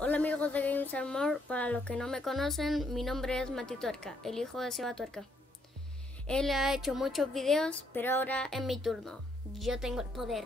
Hola amigos de Games and More, para los que no me conocen, mi nombre es Mati Tuerca, el hijo de Seba Tuerca. Él ha hecho muchos videos, pero ahora es mi turno. Yo tengo el poder.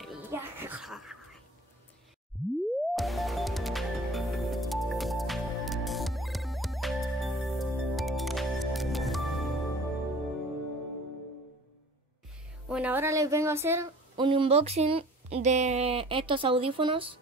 Bueno, ahora les vengo a hacer un unboxing de estos audífonos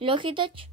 Logitech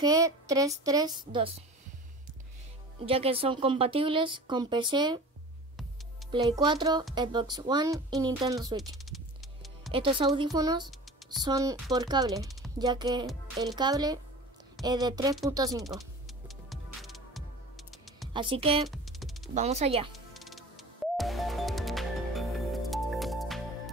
G332, ya que son compatibles con PC, Play 4, Xbox One y Nintendo Switch. Estos audífonos son por cable, ya que el cable es de 3.5. Así que vamos allá.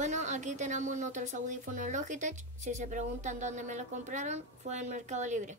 Bueno, aquí tenemos nuestros audífonos Logitech. Si se preguntan dónde me los compraron, fue en Mercado Libre.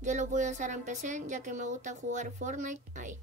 Yo los voy a usar en PC ya que me gusta jugar Fortnite ahí.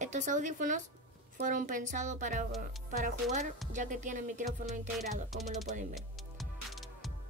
Estos audífonos fueron pensados para, para jugar ya que tienen micrófono integrado, como lo pueden ver.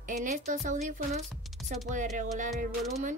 En estos audífonos se puede regular el volumen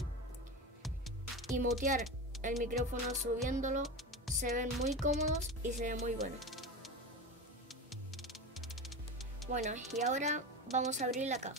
y mutear el micrófono subiéndolo. Se ven muy cómodos y se ven muy buenos. Bueno, y ahora vamos a abrir la caja.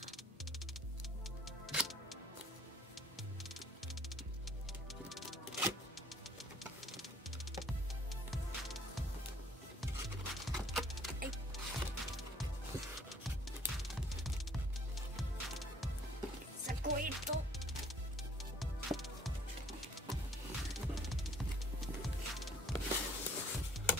Saco esto.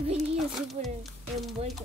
Por el envuelto.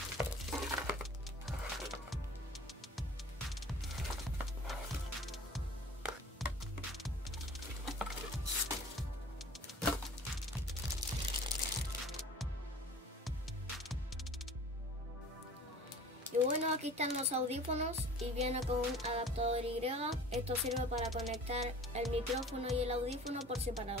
Y bueno, aquí están los audífonos y viene con un adaptador Y. Esto sirve para conectar el micrófono y el audífono por separado.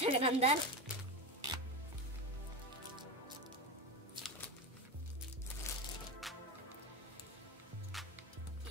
Se agrandan.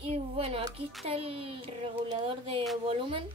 Y bueno, aquí está el regulador de volumen.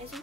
Ese.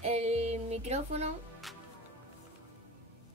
El micrófono.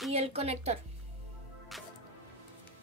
Y el conector.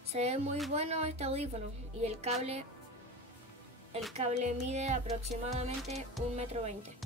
Se ve muy bueno este audífono. Y el cable. El cable mide aproximadamente un metro veinte.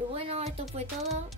Y bueno, esto fue todo.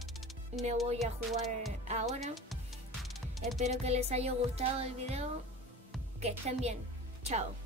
Me voy a jugar ahora. Espero que les haya gustado el video. Que estén bien. Chao.